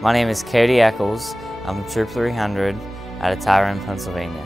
My name is Cody Eckels. I'm Troop 300 out of Tyrone, Pennsylvania.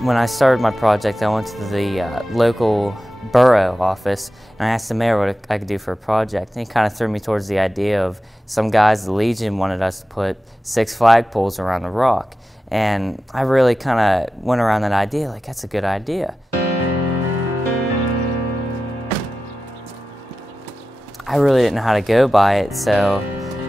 When I started my project, I went to the uh, local borough office and I asked the mayor what I could do for a project. And he kind of threw me towards the idea of some guys, the Legion, wanted us to put six flagpoles around the rock. And I really kind of went around that idea like, that's a good idea. I really didn't know how to go by it, so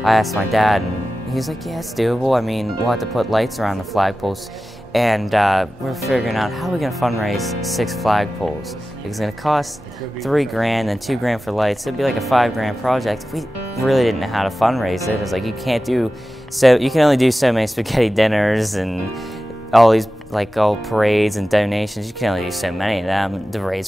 I asked my dad, and he's like, yeah, it's doable. I mean, we'll have to put lights around the flagpoles. And uh, we're figuring out how are we going to fundraise six flagpoles. It's going to cost three grand and two grand for lights. It'd be like a five grand project. We really didn't know how to fundraise it. It's like you can't do so. You can only do so many spaghetti dinners and all these like all parades and donations. You can only do so many of them to raise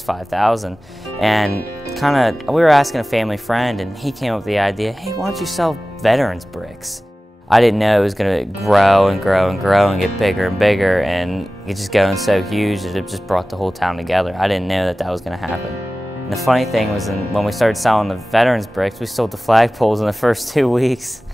five thousand. And kind of we were asking a family friend, and he came up with the idea. Hey, why don't you sell veterans bricks? I didn't know it was going to grow and grow and grow and get bigger and bigger and it just going so huge that it just brought the whole town together. I didn't know that that was going to happen. And the funny thing was in, when we started selling the veterans bricks, we sold the flagpoles in the first two weeks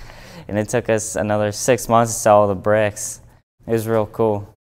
and it took us another six months to sell all the bricks. It was real cool.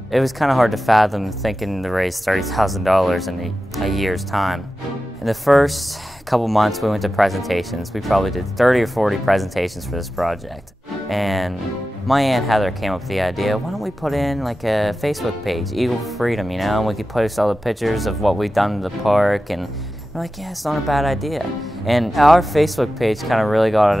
It was kind of hard to fathom thinking to raise $30,000 in a, a year's time. In the first couple months we went to presentations. We probably did 30 or 40 presentations for this project. And my Aunt Heather came up with the idea, why don't we put in like a Facebook page, Eagle Freedom, you know, and we could post all the pictures of what we've done in the park and we're like, yeah, it's not a bad idea. And our Facebook page kind of really got it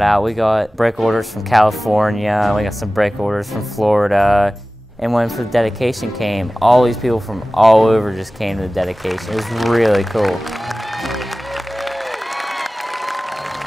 out. We got brick orders from California, we got some brick orders from Florida, and when the dedication came, all these people from all over just came to the dedication. It was really cool.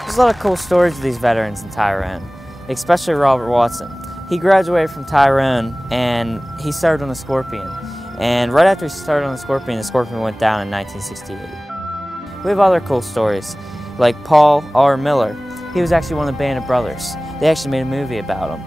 There's a lot of cool stories of these veterans in Tyrone, especially Robert Watson. He graduated from Tyrone and he served on the Scorpion. And right after he started on the Scorpion, the Scorpion went down in 1968. We have other cool stories, like Paul R. Miller. He was actually one of the Band of Brothers. They actually made a movie about him.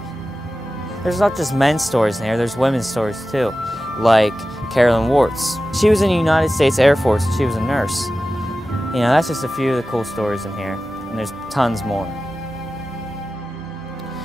There's not just men's stories in here, there's women's stories too, like Carolyn Wartz. She was in the United States Air Force, she was a nurse. You know, that's just a few of the cool stories in here and there's tons more.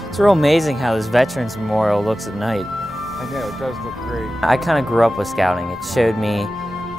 It's real amazing how this Veterans Memorial looks at night. I know, it does look great. I kind of grew up with scouting. It showed me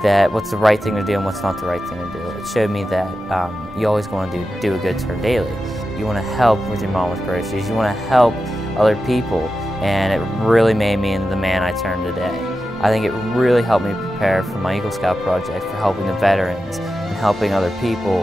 that what's the right thing to do and what's not the right thing to do. It showed me that um, you always want to do, do a good turn daily. You want to help with your mom with groceries. You want to help other people. And it really made me into the man I turned today. I think it really helped me prepare for my Eagle Scout project, for helping the veterans and helping other people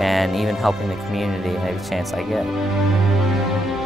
and even helping the community every chance I get.